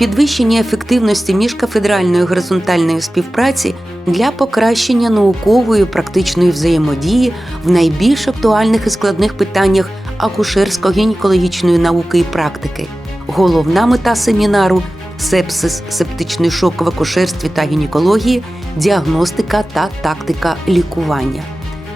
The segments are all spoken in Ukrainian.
підвищення ефективності міжкафедральної горизонтальної співпраці для покращення наукової практичної взаємодії в найбільш актуальних і складних питаннях акушерсько-гінекологічної науки і практики. Головна мета семінару сепсис, септичний шок в акушерстві та гінекології, діагностика та тактика лікування.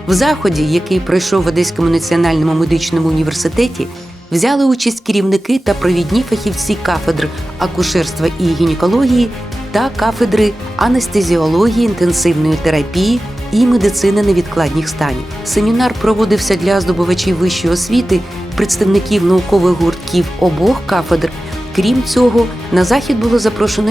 В заході, який пройшов в Одеському національному медичному університеті, взяли участь керівники та провідні фахівці кафедр акушерства і гінекології та кафедри анестезіології, інтенсивної терапії і медицини невідкладних станів. Семінар проводився для здобувачів вищої освіти, представників наукових гуртків обох кафедр. Крім цього, на захід було запрошено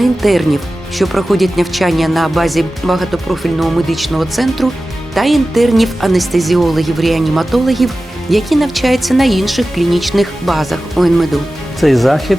інтернів, що проходять навчання на базі багатопрофільного медичного центру, та інтернів анестезіологів реаніматологів, які навчаються на інших клінічних базах ОНМЕДУ. Цей захід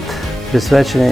присвячений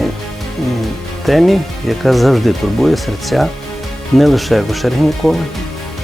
темі, яка завжди турбує серця не лише акушер-гінекологів,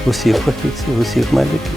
усіх фахівців, усіх медиків.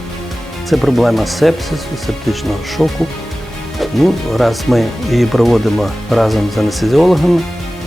Це проблема сепсису, септичного шоку. Ну, раз ми її проводимо разом з анестезіологами,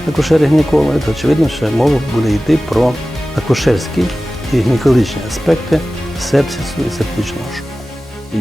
акушери-гінекологи, то очевидно, що мова буде йти про акушерські і гінекологічні аспекти сепсису і септичного шоку.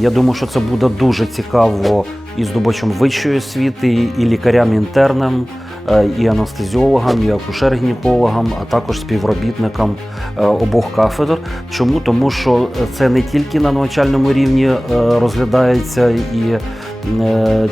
Я думаю, що це буде дуже цікаво і здобувачам вищої освіти, і лікарям-інтернам, е, і анестезіологам, і акушер-гінекологам, а також співробітникам е, обох кафедр. Чому? Тому що це не тільки на навчальному рівні е, розглядається і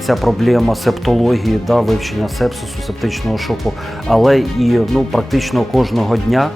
ця проблема септології, да, вивчення сепсису, септичного шоку, але і ну, практично кожного дня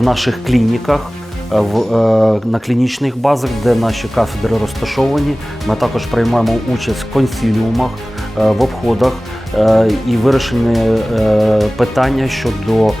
в наших клініках. Е, В, е, на клінічних базах, де наші кафедри розташовані, ми також приймаємо участь в консіліумах, е, в обходах е, і вирішені е, питання щодо е,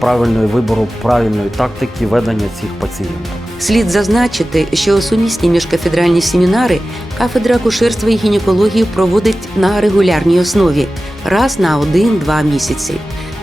правильної вибору, правильної тактики ведення цих пацієнтів. Слід зазначити, що сумісні міжкафедральні семінари кафедра акушерства і гінекології проводить на регулярній основі раз на один-два місяці.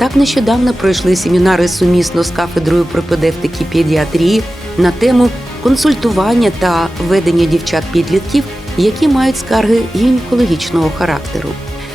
Так нещодавно пройшли семінари сумісно з кафедрою пропедевтики педіатрії на тему консультування та ведення дівчат-підлітків, які мають скарги гінекологічного характеру.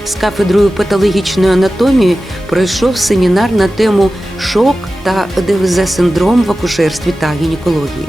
З кафедрою патологічної анатомії пройшов семінар на тему шок та ДВЗ-синдром в акушерстві та гінекології.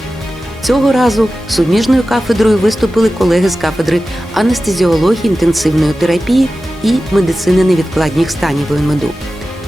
Цього разу суміжною кафедрою виступили колеги з кафедри анестезіології, інтенсивної терапії і медицини невідкладних станів ОНМЕДУ.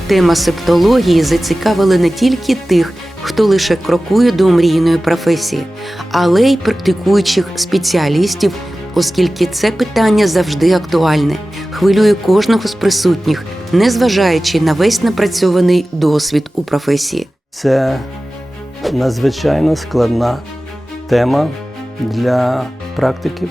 Тема септології зацікавила не тільки тих, хто лише крокує до омрійної професії, але й практикуючих спеціалістів, оскільки це питання завжди актуальне, хвилює кожного з присутніх, незважаючи на весь напрацьований досвід у професії. Це надзвичайно складна тема для практиків,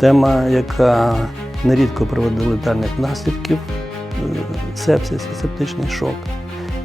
тема, яка нерідко приводить до летальних наслідків, сепсис септичний шок.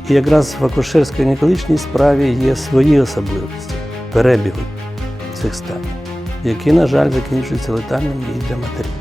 І якраз в акушерсько-гінекологічній справі є свої особливості перебігу цих станів, які, на жаль, закінчуються летальними і для матерів.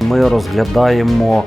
Ми розглядаємо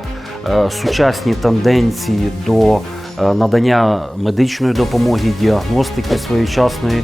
е, сучасні тенденції до е, надання медичної допомоги, діагностики своєчасної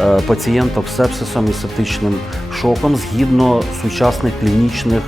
е, пацієнтів з сепсисом і септичним шоком згідно сучасних клінічних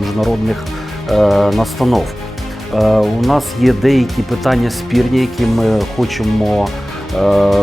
міжнародних настанов. Е, У нас є деякі питання спірні, які ми хочемо е,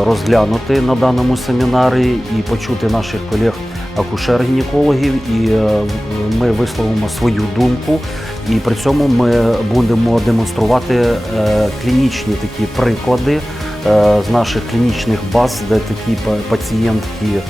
розглянути на даному семінарі і почути наших колег акушер-гінекологів, і е, ми висловимо свою думку. І при цьому ми будемо демонструвати клінічні такі приклади з наших клінічних баз, де такі пацієнтки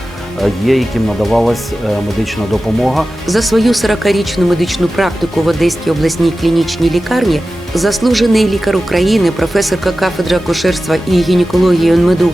є, яким надавалась е, медична допомога. За свою 40-річну медичну практику в Одеській обласній клінічній лікарні заслужений лікар України, професорка кафедри акушерства і гінекології ОНМЕДУ,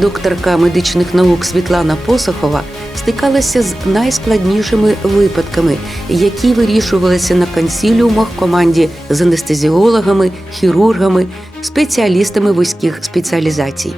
докторка медичних наук Світлана Посохова стикалася з найскладнішими випадками, які вирішувалися на консіліумах команді з анестезіологами, хірургами, спеціалістами вузьких спеціалізацій.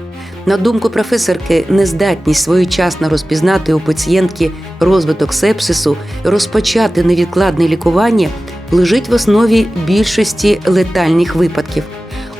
На думку професорки, нездатність своєчасно розпізнати у пацієнтки розвиток сепсису, розпочати невідкладне лікування лежить в основі більшості летальних випадків.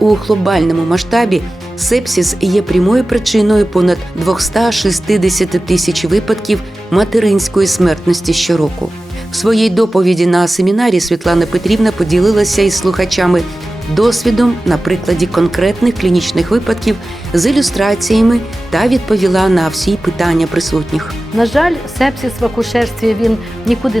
У глобальному масштабі сепсис є прямою причиною понад 260 тисяч випадків материнської смертності щороку. В своїй доповіді на семінарі Світлана Петрівна поділилася із слухачами досвідом на прикладі конкретних клінічних випадків з ілюстраціями та відповіла на всі питання присутніх. На жаль, сепсис в акушерстві він нікуди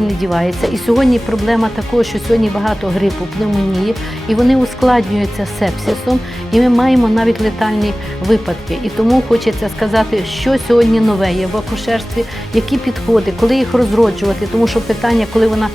не дівається. І сьогодні проблема також, що сьогодні багато грипу, пневмонії, і вони ускладнюються сепсисом, і ми маємо навіть летальні випадки. І тому хочеться сказати, що сьогодні нове є в акушерстві, які підходи, коли їх розроджувати, тому що питання, коли вона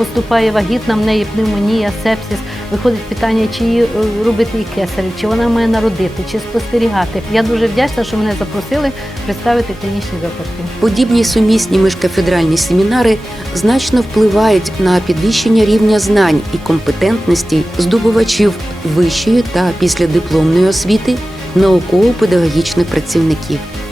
поступає вагітна, в неї пневмонія, сепсис, виходить питання, чи її е, робити і кесарів, чи вона має народити, чи спостерігати. Я дуже вдячна, що мене запросили представити клінічні випадки. Подібні сумісні міжкафедральні семінари значно впливають на підвищення рівня знань і компетентності здобувачів вищої та післядипломної освіти науково-педагогічних працівників.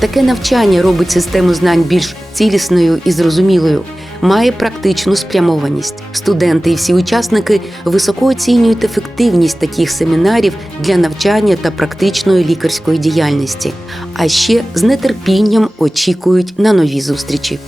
Таке навчання робить систему знань більш цілісною і зрозумілою, має практичну спрямованість. Студенти і всі учасники високо оцінюють ефективність таких семінарів для навчання та практичної лікарської діяльності, а ще з нетерпінням очікують на нові зустрічі.